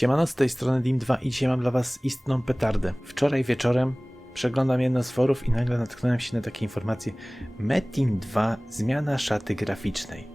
Siemano, z tej strony Dim2 i dzisiaj mam dla was istną petardę. Wczoraj wieczorem przeglądam jedno z forów i nagle natknąłem się na takie informacje. Metin 2, zmiana szaty graficznej.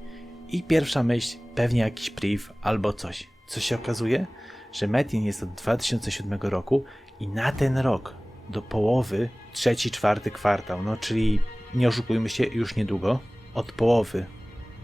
I pierwsza myśl, pewnie jakiś priv albo coś. Co się okazuje? Że Metin jest od 2007 roku i na ten rok, do połowy, trzeci, czwarty kwartał, no czyli nie oszukujmy się, już niedługo, od połowy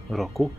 roku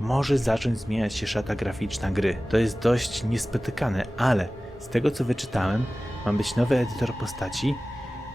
może zacząć zmieniać się szata graficzna gry. To jest dość niespotykane, ale z tego co wyczytałem, ma być nowy edytor postaci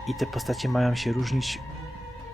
i te postacie mają się różnić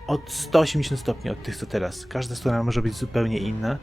od 180 stopni od tych co teraz. Każda strona może być zupełnie inna.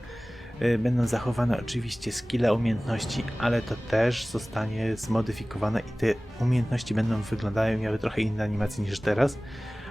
Y, Będą zachowane oczywiście skille, umiejętności, ale to też zostanie zmodyfikowane i te umiejętności będą wyglądały, miały trochę inne animacje niż teraz,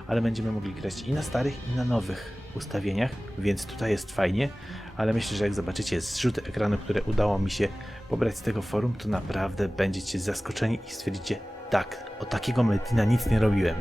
ale będziemy mogli grać i na starych, i na nowych ustawieniach, więc tutaj jest fajnie, ale myślę, że jak zobaczycie zrzuty ekranu, które udało mi się pobrać z tego forum, to naprawdę będziecie zaskoczeni i stwierdzicie, tak, o takiego Metina nic nie robiłem.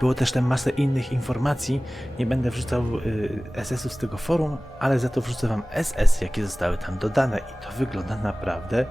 Było też tam masę innych informacji, nie będę wrzucał y, SS-ów z tego forum, ale za to wrzucę wam SS, jakie zostały tam dodane i to wygląda naprawdę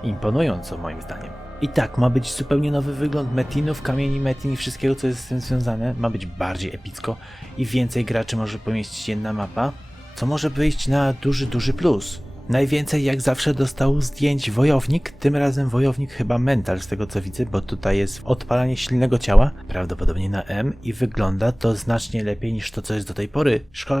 imponująco moim zdaniem. I tak, ma być zupełnie nowy wygląd metinów, kamieni metin i wszystkiego, co jest z tym związane. Ma być bardziej epicko i więcej graczy może pomieścić jedna mapa, co może wyjść na duży, duży plus. Najwięcej jak zawsze dostał zdjęć wojownik, tym razem wojownik chyba mental z tego co widzę, bo tutaj jest odpalanie silnego ciała, prawdopodobnie na M i wygląda to znacznie lepiej niż to co jest do tej pory. Szkoda,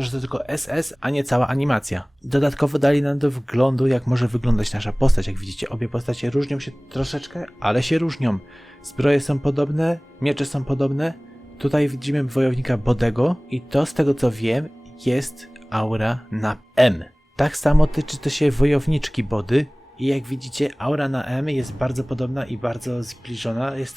że to tylko SS, a nie cała animacja. Dodatkowo dali nam do wglądu jak może wyglądać nasza postać, jak widzicie obie postacie różnią się troszeczkę, ale się różnią. Zbroje są podobne, miecze są podobne. Tutaj widzimy wojownika Bodego i to z tego co wiem jest aura na M. Tak samo tyczy to się wojowniczki Body. I jak widzicie, aura na M jest bardzo podobna i bardzo zbliżona. Jest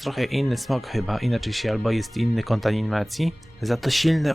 trochę inny smok chyba, inaczej się albo jest inny kąt animacji. Za to silne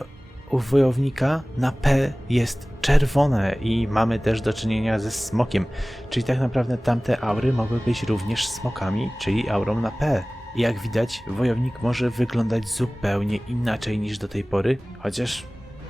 u wojownika na P jest czerwone i mamy też do czynienia ze smokiem. Czyli tak naprawdę tamte aury mogły być również smokami, czyli aurą na P. Jak widać, wojownik może wyglądać zupełnie inaczej niż do tej pory, chociaż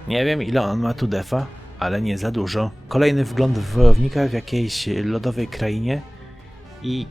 nie wiem ile on ma tu defa, ale nie za dużo. Kolejny wgląd w wojownika w jakiejś lodowej krainie i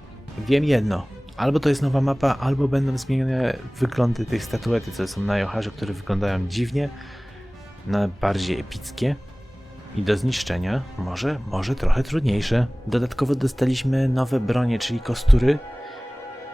wiem jedno. Albo to jest nowa mapa, albo będą zmienione wyglądy tych statuety, co są na Joharze, które wyglądają dziwnie, na bardziej epickie i do zniszczenia, może, może trochę trudniejsze. Dodatkowo dostaliśmy nowe bronie, czyli kostury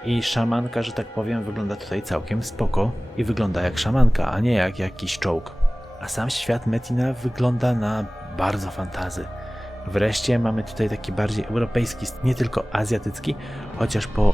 i szamanka, że tak powiem, wygląda tutaj całkiem spoko i wygląda jak szamanka, a nie jak jakiś czołg a sam świat Metina wygląda na bardzo fantazy. Wreszcie mamy tutaj taki bardziej europejski, nie tylko azjatycki, chociaż po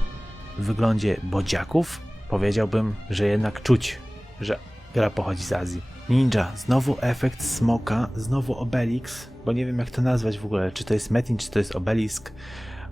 wyglądzie bodziaków powiedziałbym, że jednak czuć, że gra pochodzi z Azji. Ninja, znowu efekt smoka, znowu Obelix, bo nie wiem jak to nazwać w ogóle, czy to jest Metin, czy to jest Obelisk,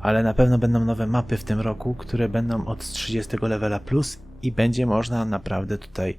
ale na pewno będą nowe mapy w tym roku, które będą od 30 levela plus i będzie można naprawdę tutaj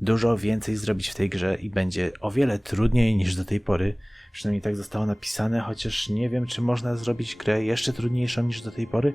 dużo więcej zrobić w tej grze i będzie o wiele trudniej niż do tej pory. Przynajmniej tak zostało napisane, chociaż nie wiem, czy można zrobić grę jeszcze trudniejszą niż do tej pory.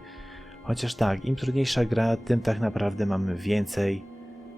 Chociaż tak, im trudniejsza gra, tym tak naprawdę mamy więcej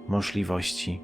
możliwości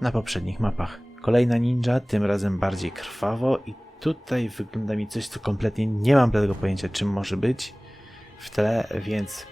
na poprzednich mapach. Kolejna ninja, tym razem bardziej krwawo i tutaj wygląda mi coś, co kompletnie nie mam tego pojęcia, czym może być w tle, więc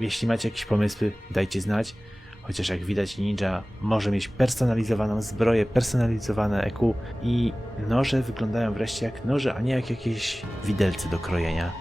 jeśli macie jakieś pomysły, dajcie znać. Chociaż jak widać ninja może mieć personalizowaną zbroję, personalizowane EQ i noże wyglądają wreszcie jak noże, a nie jak jakieś widelce do krojenia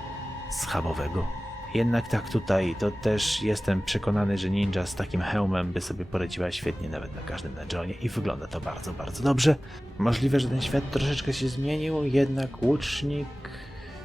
schabowego. Jednak tak tutaj, to też jestem przekonany, że ninja z takim hełmem by sobie poradziła świetnie nawet na każdym dungeonie i wygląda to bardzo, bardzo dobrze. Możliwe, że ten świat troszeczkę się zmienił, jednak łucznik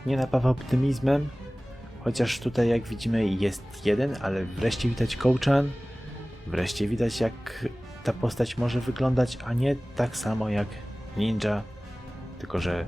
nie napawa optymizmem. Chociaż tutaj jak widzimy jest jeden, ale wreszcie widać Kołczan. Wreszcie widać, jak ta postać może wyglądać, a nie tak samo jak ninja, tylko że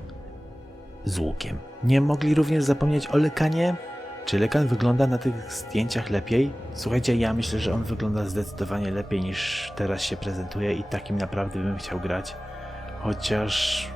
z łukiem. Nie mogli również zapomnieć o Lekanie. Czy Lekan wygląda na tych zdjęciach lepiej? Słuchajcie, ja myślę, że on wygląda zdecydowanie lepiej niż teraz się prezentuje i takim naprawdę bym chciał grać. Chociaż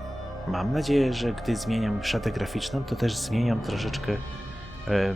mam nadzieję, że gdy zmieniam szatę graficzną, to też zmieniam troszeczkę e,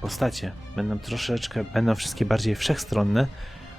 postacie. Będą troszeczkę, będą wszystkie bardziej wszechstronne,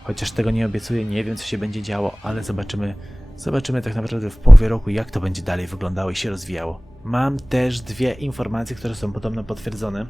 Chociaż tego nie obiecuję, nie wiem co się będzie działo, ale zobaczymy, zobaczymy tak naprawdę w połowie roku, jak to będzie dalej wyglądało i się rozwijało. Mam też dwie informacje, które są podobno potwierdzone,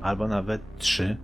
albo nawet trzy.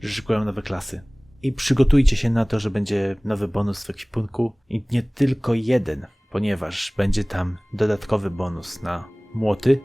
że szykują nowe klasy. I przygotujcie się na to, że będzie nowy bonus w ekwipunku i nie tylko jeden, ponieważ będzie tam dodatkowy bonus na młoty,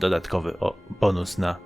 dodatkowy o, bonus na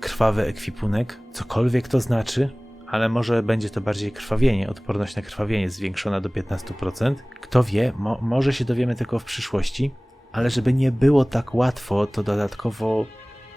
krwawy ekwipunek, cokolwiek to znaczy, ale może będzie to bardziej krwawienie, odporność na krwawienie zwiększona do 15%. Kto wie, mo może się dowiemy tylko w przyszłości, ale żeby nie było tak łatwo, to dodatkowo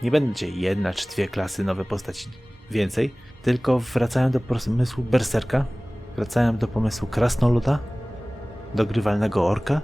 nie będzie jedna czy dwie klasy nowe postaci więcej, tylko wracają do pomysłu Berserka, wracają do pomysłu Krasnoluda, do grywalnego orka,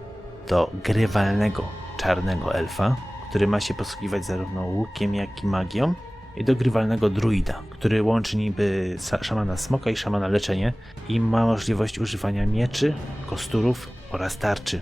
do grywalnego czarnego elfa, który ma się posługiwać zarówno łukiem, jak i magią, i do grywalnego druida, który łączy niby szamana smoka i szamana leczenie i ma możliwość używania mieczy, kosturów oraz tarczy.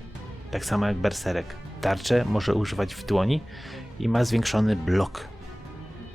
Tak samo jak berserek. Tarczę może używać w dłoni i ma zwiększony blok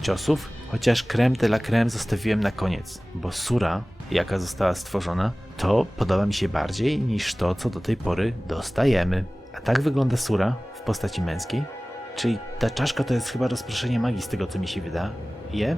ciosów, chociaż creme de la creme zostawiłem na koniec, bo sura, jaka została stworzona, to podoba mi się bardziej niż to, co do tej pory dostajemy. A tak wygląda sura w postaci męskiej, czyli ta czaszka to jest chyba rozproszenie magii z tego, co mi się wydaje.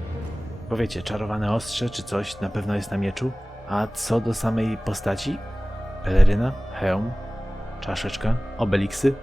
Bo wiecie, czarowane ostrze czy coś na pewno jest na mieczu. A co do samej postaci, peleryna, hełm, czaszeczka, obeliksy,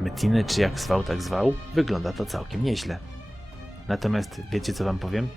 metiny czy jak zwał, tak zwał, wygląda to całkiem nieźle. Natomiast wiecie co wam powiem?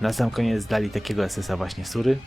Na sam koniec dali takiego SS-a właśnie Sury,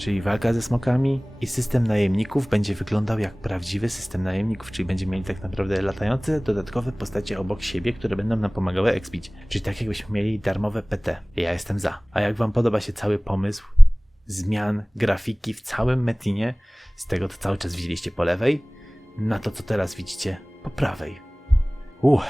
czyli walka ze smokami i system najemników będzie wyglądał jak prawdziwy system najemników, czyli będziemy mieli tak naprawdę latające dodatkowe postacie obok siebie, które będą nam pomagały expić. Czyli tak jakbyśmy mieli darmowe PT. Ja jestem za. A jak wam podoba się cały pomysł zmian grafiki w całym Metinie, z tego to cały czas widzieliście po lewej, na to co teraz widzicie po prawej. Uff,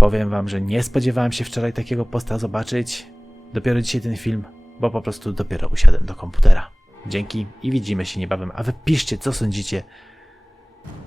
powiem wam, że nie spodziewałem się wczoraj takiego posta zobaczyć. Dopiero dzisiaj ten film, bo po prostu dopiero usiadłem do komputera. Dzięki i widzimy się niebawem, a wy piszcie co sądzicie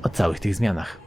o całych tych zmianach.